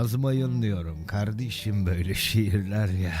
Yazmayın diyorum kardeşim böyle şiirler ya.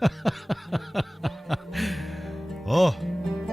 oh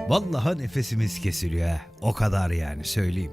vallahi nefesimiz kesiliyor ha. O kadar yani söyleyeyim.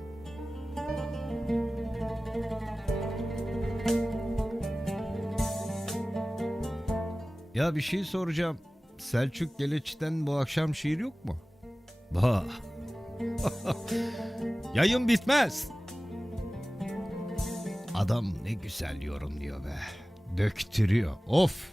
Ya bir şey soracağım. Selçuk Geleç'ten bu akşam şiir yok mu? Bah. Yayın bitmez. Adam ne güzel yorumluyor be. Döktürüyor. Of.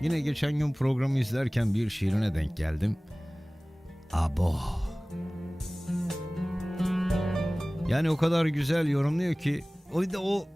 Yine geçen gün programı izlerken bir şiirine denk geldim. Abo. Yani o kadar güzel yorumluyor ki o da o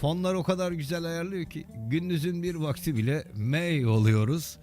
fonlar o kadar güzel ayarlıyor ki gündüzün bir vakti bile mey oluyoruz.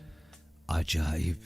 Acayip.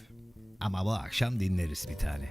Ama bu akşam dinleriz bir tane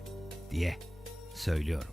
diye söylüyorum.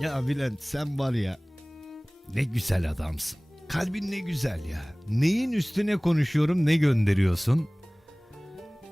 Ya Bülent sen var ya ne güzel adamsın. Kalbin ne güzel ya. Neyin üstüne konuşuyorum ne gönderiyorsun?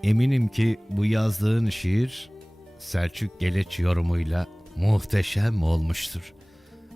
Eminim ki bu yazdığın şiir Selçuk Geleç yorumuyla muhteşem olmuştur.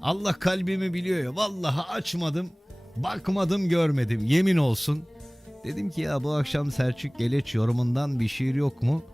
Allah kalbimi biliyor ya. Vallahi açmadım, bakmadım, görmedim. Yemin olsun. Dedim ki ya bu akşam Selçuk Geleç yorumundan bir şiir yok mu?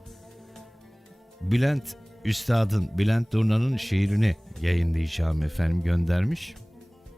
Bülent Üstad'ın, Bülent Durna'nın şiirini yayınlayacağım efendim göndermiş.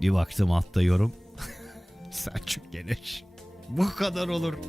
Bir baktım altta yorum. Selçuk Geleç. Bu kadar olur.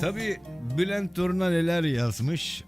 Tabii Bülent Turna neler yazmış.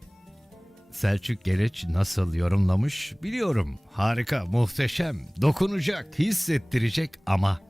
Selçuk Geleç nasıl yorumlamış biliyorum. Harika, muhteşem, dokunacak, hissettirecek ama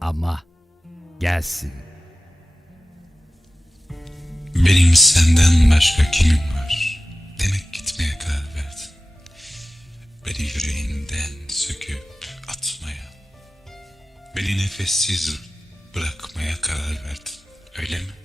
ama gelsin. Benim senden başka kimim var? Demek gitmeye karar verdin. Beni yüreğinden söküp atmaya. Beni nefessiz bırakmaya karar verdin. Öyle mi?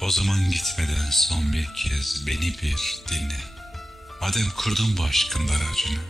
O zaman gitmeden son bir kez beni bir dinle. Madem kurdun bu aşkın barajını.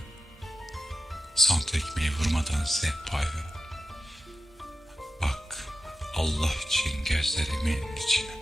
Son tekmeyi vurmadan sehpaya. Bak Allah için gözlerimin içine.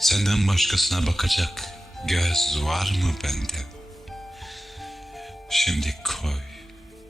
Senden başkasına bakacak göz var mı bende? Şimdi koy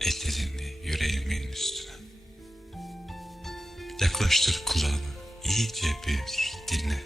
ellerini yüreğimin üstüne. Yaklaştır kulağını iyice bir dinle.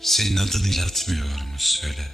Senin adını atmıyorum söyle.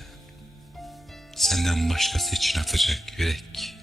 Senden başkası için atacak yürek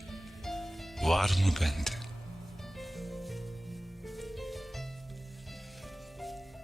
var mı bende?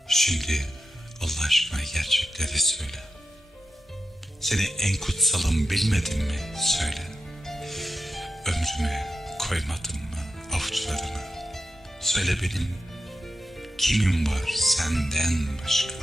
Şimdi Allah aşkına gerçekleri söyle. Seni en kutsalım bilmedin mi söyle. Ömrüme koymadın mı avuçlarına? Söyle benim kimim var senden başka?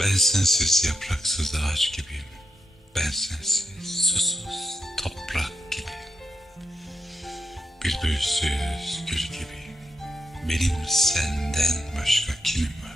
Ben sensiz yapraksız ağaç gibiyim. Ben sensiz susuz toprak gibiyim. Bülbülsüz gül gibiyim. Benim senden başka kimim var?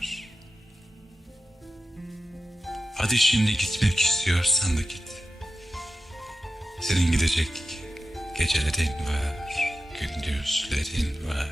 Hadi şimdi gitmek istiyorsan da git. Senin gidecek gecelerin var, gündüzlerin var.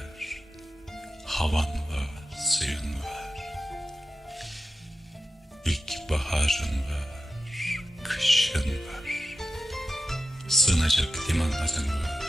Havan var, suyun var. İlkbaharın var, kışın var. Sığınacak limanların var.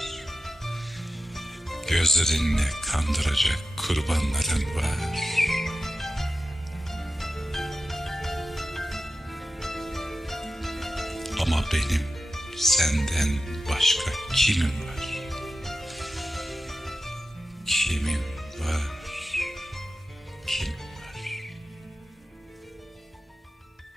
Gözlerinle kandıracak kurbanların var. Ama benim senden başka kimim var? Kimim var? Kim var?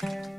thank you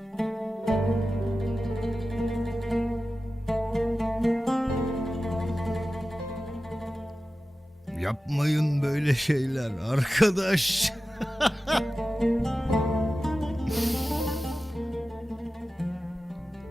Yapmayın böyle şeyler arkadaş.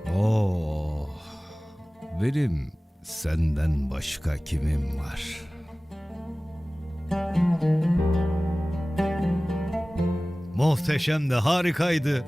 oh. Benim senden başka kimim var? Muhteşemdi, harikaydı.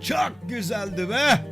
Çok güzeldi be.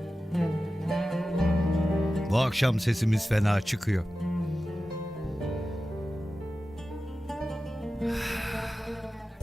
Bu akşam sesimiz fena çıkıyor.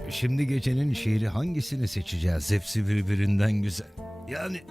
Şimdi gecenin şiiri hangisini seçeceğiz? Hepsi birbirinden güzel. Yani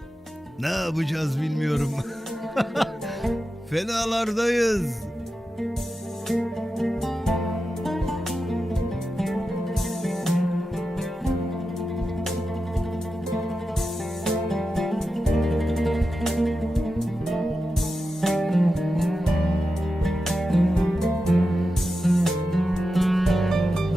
ne yapacağız bilmiyorum. Fenalardayız.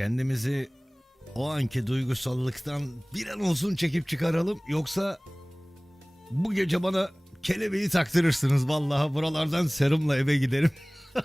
Kendimizi o anki duygusallıktan bir an olsun çekip çıkaralım. Yoksa bu gece bana kelebeği taktırırsınız. Vallahi buralardan serumla eve giderim.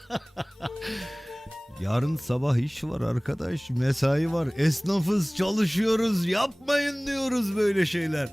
Yarın sabah iş var arkadaş. Mesai var. Esnafız çalışıyoruz. Yapmayın diyoruz böyle şeyler.